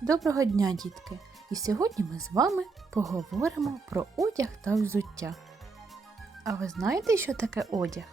Доброго дня, дітки! І сьогодні ми з вами поговоримо про одяг та взуття. А ви знаєте, що таке одяг?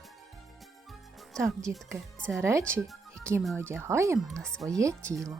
Так, дітки, це речі, які ми одягаємо на своє тіло.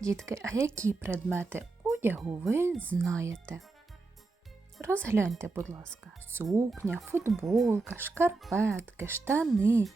Дітки, а які предмети одягу ви знаєте? Розгляньте, будь ласка, сукня, футболка, шкарпетки, штани,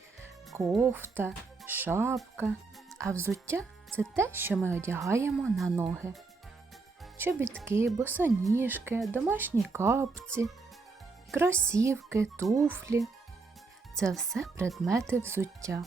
кофта, шапка. А взуття це те, що ми одягаємо на ноги. Чобітки, босоніжки, домашні капці, кросівки, туфлі. Це все предмети взуття.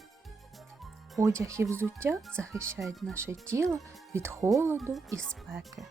Одяг і взуття захищають наше тіло від холоду і спеки,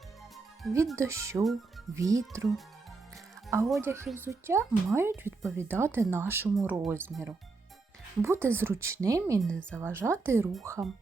від дощу, вітру. А одяг і взуття мають відповідати нашому розміру, бути зручним і не заважати рухам.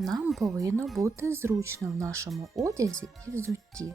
Нам повинно бути зручно в нашому одязі і взутті.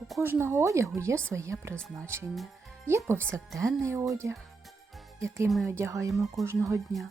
У кожного одягу є своє призначення. Є повсякденний одяг, який ми одягаємо кожного дня.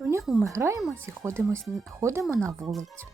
В ньому ми граємось і ходимо, ходимо на вулицю.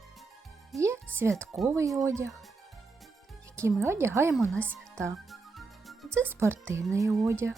Є святковий одяг, який ми одягаємо на свята. Це спортивний одяг,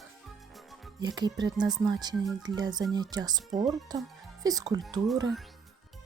який предназначений для заняття спортом, фізкультури.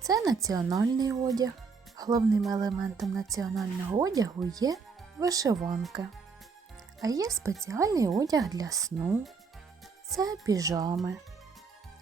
Це національний одяг. Головним елементом національного одягу є вишиванка. А є спеціальний одяг для сну. Це піжами.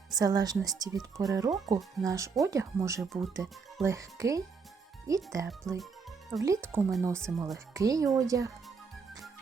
В залежності від пори року наш одяг може бути легкий і теплий. Влітку ми носимо легкий одяг,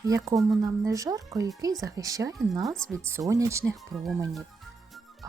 в якому нам не жарко, який захищає нас від сонячних променів.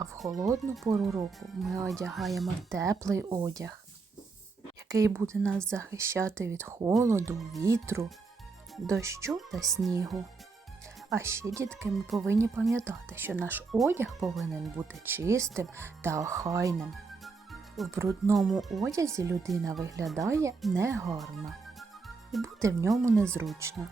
А в холодну пору року ми одягаємо теплий одяг, який буде нас захищати від холоду, вітру, дощу та снігу. А ще, дітки, ми повинні пам'ятати, що наш одяг повинен бути чистим та охайним. В брудному одязі людина виглядає негарно і бути в ньому незручно.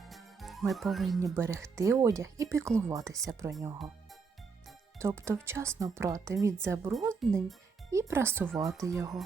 Ми повинні берегти одяг і піклуватися про нього тобто вчасно прати від забруднень і прасувати його.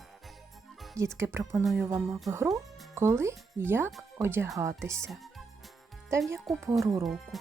Дітки пропоную вам в гру, коли як одягатися та в яку пору року.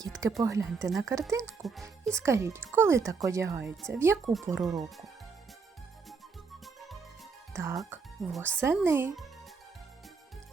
Дітки, погляньте на картинку і скажіть, коли так одягаються, в яку пору року. Так, восени.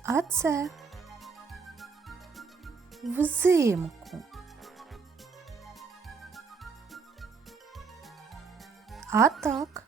А це взимку. А так.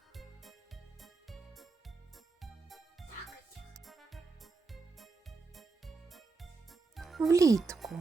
Влітку.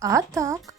А так.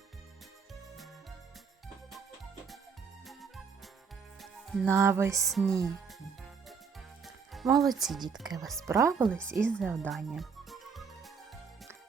Навесні. Молодці дітки, ви справились із завданням.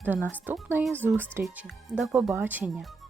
До наступної зустрічі. До побачення!